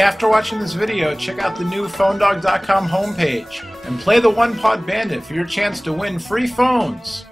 after watching this video, check out the new PhoneDog.com homepage and play the OnePod Bandit for your chance to win free phones.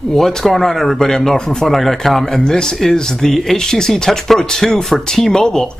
What's going on, everybody? I'm Noah from PhoneDog.com, and this is the HTC Touch Pro 2 for T-Mobile.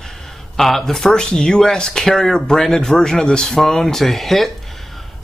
Uh, the first U.S. carrier branded version of this phone to hit.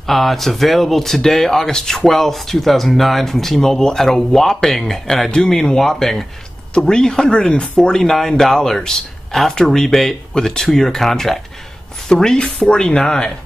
Uh, it's available today, August 12th, 2009, from T-Mobile at a whopping, and I do mean whopping, $349 after rebate with a two-year contract. 349.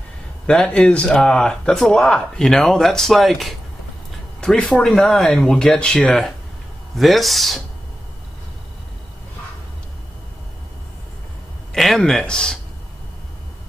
That is uh, that's a lot. You know, that's like 349 will get you this and this.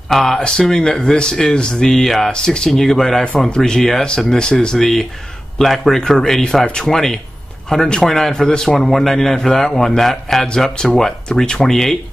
Uh, assuming that this is the uh, 16 gigabyte iPhone 3GS and this is the BlackBerry Curve 8520, 129 for this one, 199 for that one. That adds up to what? 328,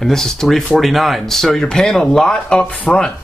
and this is 349. So you're paying a lot up front.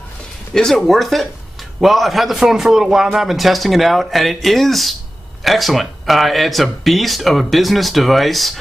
Is it worth it? Well, I've had the phone for a little while now. I've been testing it out, and it is excellent. Uh, it's a beast of a business device,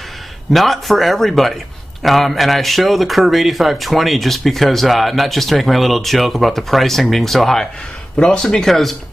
not for everybody. Um, and I show the Curve 8520 just because, uh, not just to make my little joke about the pricing being so high, but also because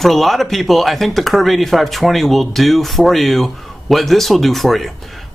for a lot of people, I think the Curve 8520 will do for you what this will do for you.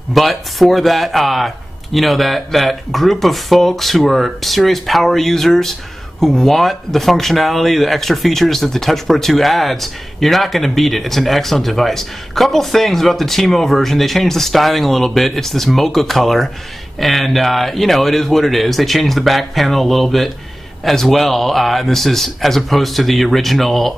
But for that, uh, you know, that, that group of folks who are serious power users, who want the functionality, the extra features that the Touch Pro 2 adds, you're not going to beat it. It's an excellent device. A couple things about the T-Mobile version. They changed the styling a little bit. It's this mocha color, and uh, you know it is what it is. They changed the back panel a little bit as well, uh, and this is as opposed to the original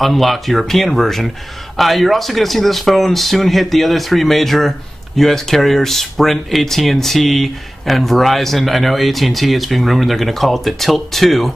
unlocked European version. Uh, you're also going to see this phone soon hit the other three major U.S. carriers: Sprint, AT&T, and Verizon. I know AT&T. It's being rumored they're going to call it the Tilt 2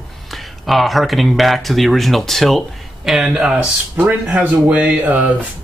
uh, harkening back to the original Tilt. And uh, Sprint has a way of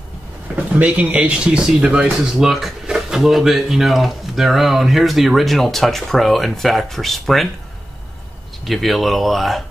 making HTC devices look a little bit, you know, their own. Here's the original Touch Pro, in fact, for Sprint. Give you a little, uh,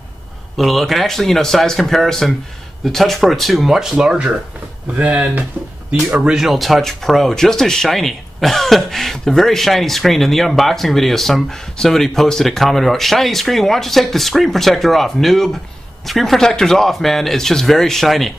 little look. And actually, you know, size comparison, the Touch Pro 2 much larger than the original Touch Pro, just as shiny. the very shiny screen. In the unboxing video, some somebody posted a comment about shiny screen. Why don't you take the screen protector off, noob? Screen protector's off, man. It's just very shiny,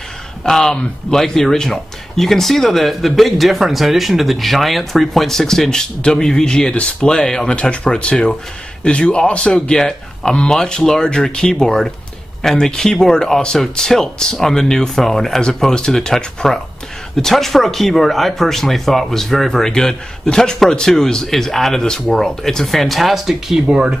um, like the original. You can see though the the big difference, in addition to the giant 3.6 inch WVGA display on the Touch Pro 2, is you also get a much larger keyboard and the keyboard also tilts on the new phone as opposed to the Touch Pro. The Touch Pro keyboard I personally thought was very, very good. The Touch Pro 2 is, is out of this world. It's a fantastic keyboard,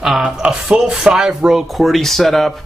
uh, a full five row QWERTY setup.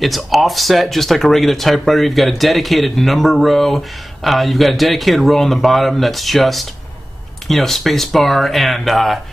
It's offset just like a regular typewriter. You've got a dedicated number row. Uh, you've got a dedicated row on the bottom that's just, you know, spacebar and uh,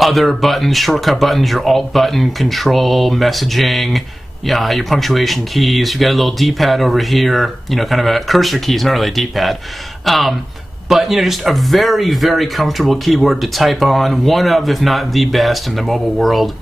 other buttons, shortcut buttons, your Alt button, control, messaging, yeah, your punctuation keys. You've got a little D-pad over here, you know, kind of a cursor keys, not really a D-pad. Um, but, you know, just a very, very comfortable keyboard to type on. One of, if not the best in the mobile world.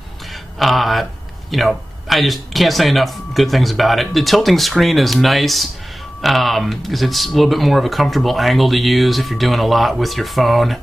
Uh, you know, I just can't say enough good things about it. The tilting screen is nice because um, it's a little bit more of a comfortable angle to use if you're doing a lot with your phone.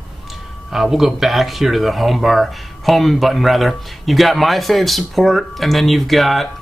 Uh, we'll go back here to the home bar, home button rather. You've got MyFave support, and then you've got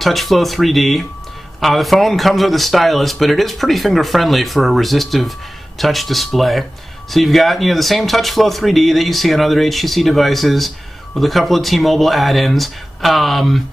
TouchFLO 3D. Uh, the phone comes with a stylus, but it is pretty finger friendly for a resistive touch display. So you've got you know the same TouchFLO 3D that you see on other HTC devices with a couple of T-Mobile add-ins. Um,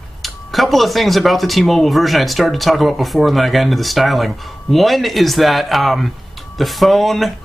couple of things about the T-Mobile version I'd started to talk about before, and then I got into the styling. One is that um, the phone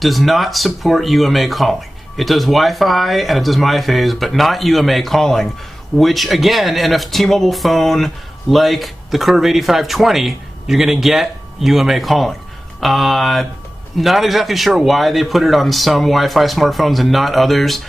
does not support UMA calling. It does Wi-Fi and it does MyFaves, but not UMA calling which again, in a T-Mobile phone like the Curve 8520, you're going to get UMA calling. Uh, not exactly sure why they put it on some Wi-Fi smartphones and not others.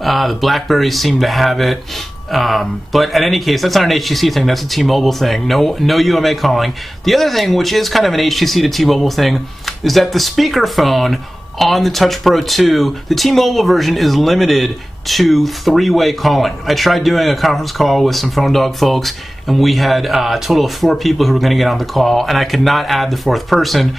Uh, the Blackberries seem to have it. Um, but in any case, that's not an HTC thing. That's a T-Mobile thing. No, no UMA calling. The other thing, which is kind of an HTC to T-Mobile thing, is that the speakerphone on the Touch Pro 2, the T-Mobile version is limited to three-way calling. I tried doing a conference call with some phone dog folks, and we had uh, a total of four people who were going to get on the call, and I could not add the fourth person.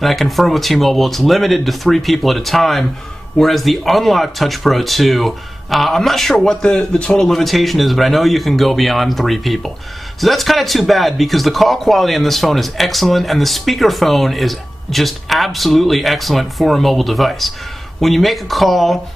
And I confirmed with T-Mobile it's limited to three people at a time, Whereas the Unlock Touch Pro 2, uh, I'm not sure what the, the total limitation is, but I know you can go beyond three people. So that's kind of too bad because the call quality on this phone is excellent and the speakerphone is just absolutely excellent for a mobile device. When you make a call,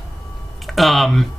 um,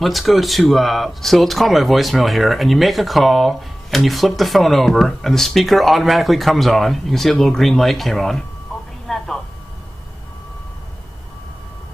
let's go to, uh, so let's call my voicemail here, and you make a call and you flip the phone over and the speaker automatically comes on. You can see a little green light came on.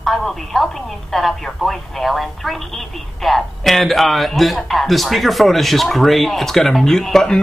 I will be helping you set up your voicemail in three easy steps. And uh, the the speakerphone is just great. It's got a mute button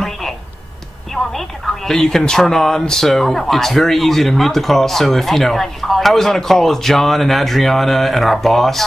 that you can turn on, so it's very easy to mute the call. So if you know, I was on a call with John and Adriana and our boss,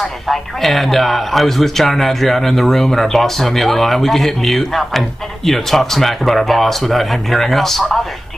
and uh, I was with John and Adriana in the room, and our boss is on the other line. We could hit mute and you know talk smack about our boss without him hearing us.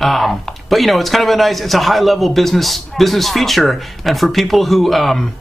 Um, but you know, it's kind of a nice, it's a high level business business feature, and for people who um,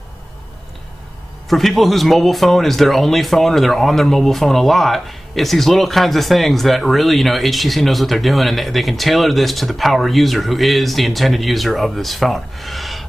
for people whose mobile phone is their only phone or they're on their mobile phone a lot, it's these little kinds of things that really, you know, HTC knows what they're doing and they, they can tailor this to the power user who is the intended user of this phone.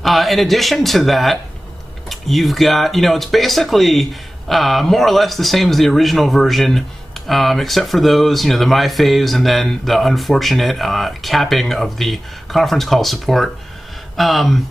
Uh, in addition to that, you've got, you know, it's basically uh, more or less the same as the original version. Um, except for those, you know, the My Faves and then the unfortunate uh, capping of the conference call support. Um,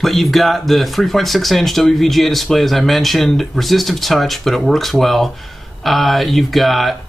but you've got the 3.6 inch WVGA display, as I mentioned, resistive touch, but it works well. Uh, you've got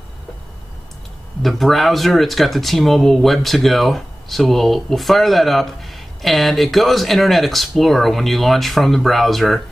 the browser. It's got the T-Mobile Web to Go. So we'll we'll fire that up, and it goes Internet Explorer when you launch from the browser,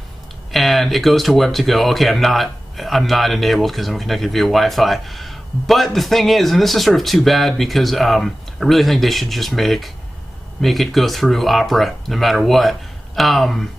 and it goes to Web to Go. Okay, I'm not I'm not enabled because I'm connected via Wi-Fi. But the thing is, and this is sort of too bad because um, I really think they should just make make it go through Opera no matter what. Um,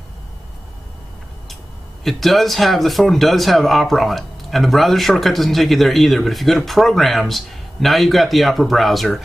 it does have the phone does have Opera on it, and the browser shortcut doesn't take you there either. But if you go to Programs, now you've got the Opera browser,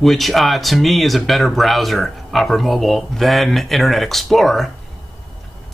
which uh, to me is a better browser, Opera Mobile, than Internet Explorer.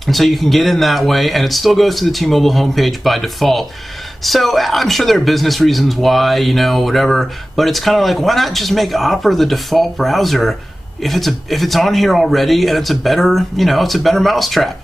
And so you can get in that way, and it still goes to the T-Mobile homepage by default. So I'm sure there are business reasons why, you know, whatever. But it's kind of like, why not just make Opera the default browser? if it's a if it's on here already and it's a better you know it's a better mousetrap.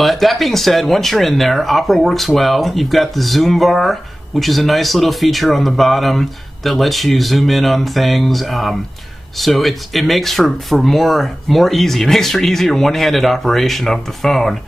But that being said, once you're in there, Opera works well. You've got the zoom bar, which is a nice little feature on the bottom that lets you zoom in on things. Um, so it's it makes for, for more more easy. It makes for easier one-handed operation of the phone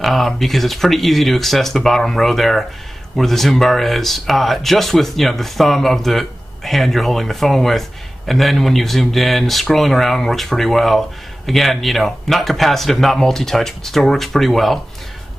um, because it's pretty easy to access the bottom row there where the zoom bar is, uh, just with you know the thumb of the hand you're holding the phone with and then when you've zoomed in, scrolling around works pretty well. Again, you know, not capacitive, not multi-touch, but still works pretty well.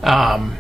Um,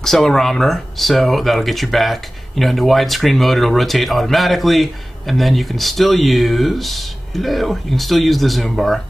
accelerometer, so that'll get you back, you know, into widescreen mode. It'll rotate automatically, and then you can still use hello. You can still use the zoom bar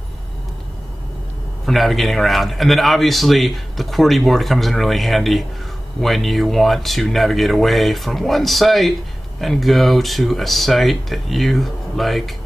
for navigating around, and then obviously the QWERTY board comes in really handy when you want to navigate away from one site and go to a site that you like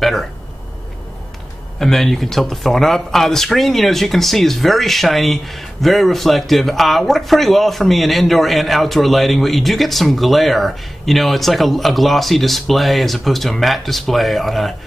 better. And then you can tilt the phone up. Uh, the screen, you know, as you can see, is very shiny, very reflective. Uh, worked pretty well for me in indoor and outdoor lighting, but you do get some glare. You know, it's like a, a glossy display as opposed to a matte display on a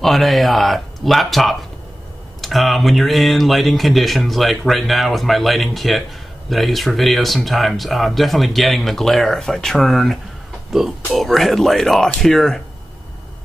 on a uh, laptop. Um, when you're in lighting conditions, like right now with my lighting kit that I use for video sometimes, I'm definitely getting the glare. If I turn the overhead light off here.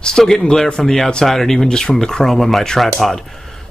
Still getting glare from the outside and even just from the chrome on my tripod.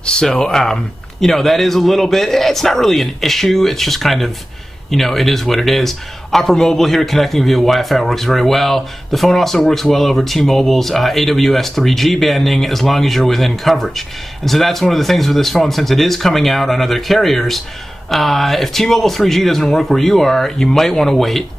So, um, you know, that is a little bit, it's not really an issue. It's just kind of, you know, it is what it is. Opera Mobile here connecting via Wi-Fi works very well. The phone also works well over T-Mobile's uh, AWS 3G banding as long as you're within coverage. And so that's one of the things with this phone since it is coming out on other carriers. Uh, if T-Mobile 3G doesn't work where you are, you might want to wait.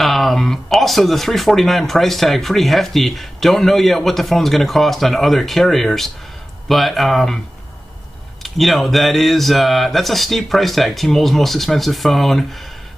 Um, also, the 349 price tag pretty hefty. Don't know yet what the phone's going to cost on other carriers, but um, you know that is uh, that's a steep price tag. T-Mobile's most expensive phone.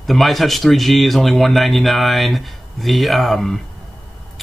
The MyTouch 3G is only 199. The um,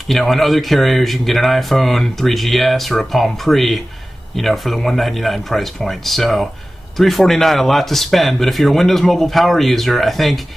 you know on other carriers you can get an iPhone 3GS or a Palm Pre, you know for the 199 price point. So 349 a lot to spend, but if you're a Windows Mobile Power user, I think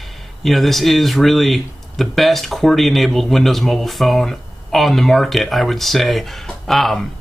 you know this is really the best QWERTY enabled Windows mobile phone on the market, I would say. Um,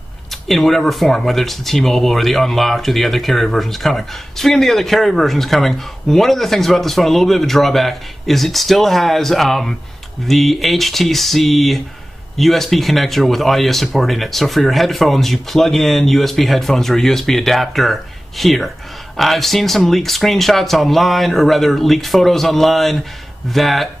in whatever form, whether it's the T-Mobile or the unlocked or the other carrier versions coming. Speaking of the other carrier versions coming, one of the things about this phone, a little bit of a drawback, is it still has um, the HTC USB connector with audio support in it. So for your headphones, you plug in USB headphones or a USB adapter here. I've seen some leaked screenshots online, or rather leaked photos online, that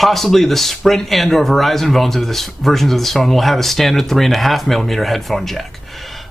possibly the Sprint and or Verizon of this versions of this phone will have a standard three and a half millimeter headphone jack.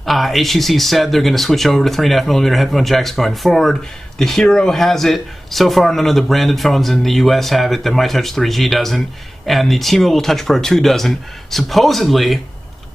Uh, HTC said they're going to switch over to 3.5 millimeter headphone jacks going forward. The Hero has it. So far, none of the branded phones in the US have it. The MyTouch 3G doesn't. And the T Mobile Touch Pro 2 doesn't. Supposedly,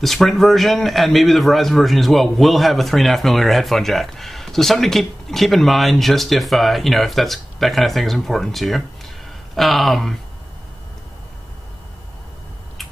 the Sprint version and maybe the Verizon version as well will have a 3.5 millimeter headphone jack. So something to keep keep in mind, just if uh, you know if that's that kind of thing is important to you. Um,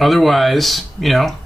otherwise, you know,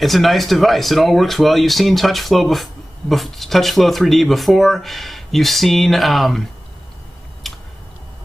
it's a nice device. It all works well. You've seen TouchFLO, bef- bef- TouchFLO 3D before. You've seen um,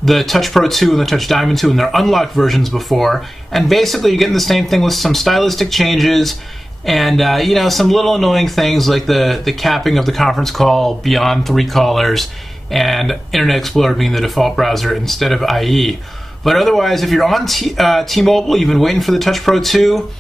the Touch Pro 2 and the Touch Diamond 2 in their unlocked versions before. And basically, you're getting the same thing with some stylistic changes and uh, you know some little annoying things like the the capping of the conference call beyond three callers and Internet Explorer being the default browser instead of IE. But otherwise, if you're on T- uh, T-Mobile, you've been waiting for the Touch Pro 2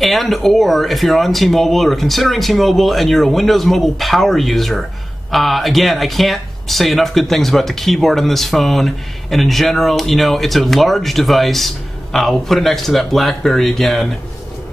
and or if you're on T-Mobile or considering T-Mobile and you're a Windows Mobile Power user, uh, again, I can't say enough good things about the keyboard on this phone. And in general, you know, it's a large device. Uh, we'll put it next to that BlackBerry again,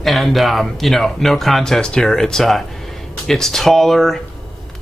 and um, you know, no contest here. It's uh, it's taller,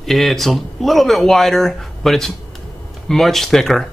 it's a little bit wider, but it's much thicker.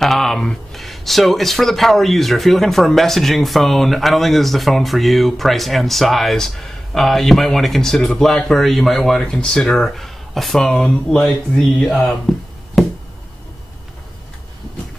Um, so it's for the power user. If you're looking for a messaging phone, I don't think this is the phone for you, price and size. Uh, you might want to consider the BlackBerry. You might want to consider a phone like the. Um,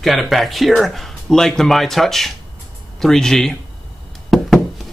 got it back here, like the MyTouch 3G.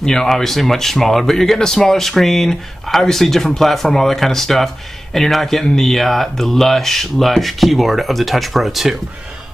You know, obviously much smaller, but you're getting a smaller screen, obviously different platform, all that kind of stuff, and you're not getting the uh, the lush, lush keyboard of the Touch Pro 2.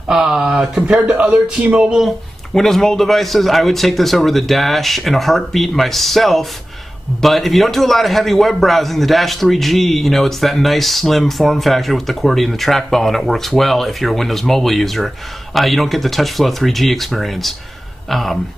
Uh, compared to other T-Mobile Windows Mobile devices, I would take this over the Dash in a heartbeat myself. But if you don't do a lot of heavy web browsing, the Dash 3G, you know, it's that nice slim form factor with the QWERTY and the trackball, and it works well if you're a Windows Mobile user. Uh, you don't get the TouchFLO 3G experience. Um,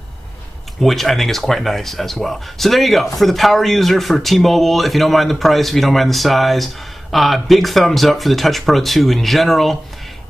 which I think is quite nice as well. So there you go. For the power user for T-Mobile, if you don't mind the price, if you don't mind the size, uh, big thumbs up for the Touch Pro 2 in general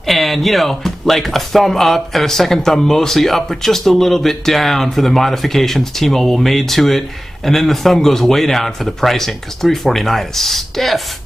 and you know like a thumb up and a second thumb mostly up but just a little bit down for the modifications t-mobile made to it. And then the thumb goes way down for the pricing because 349 is stiff.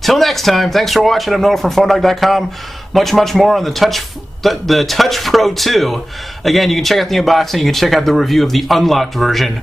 Till next time thanks for watching. I'm noah from phonedog.com much much more on the touch the, the touch pro 2 again you can check out the unboxing. You can check out the review of the unlocked version.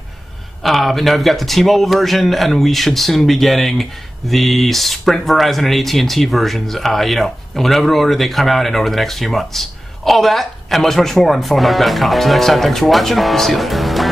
Uh, but now we've got the T-Mobile version, and we should soon be getting the Sprint, Verizon, and AT&T versions. Uh, you know, in whatever order they come out in over the next few months. All that and much, much more on PhoneDog.com. So next time, thanks for watching. We'll see you later.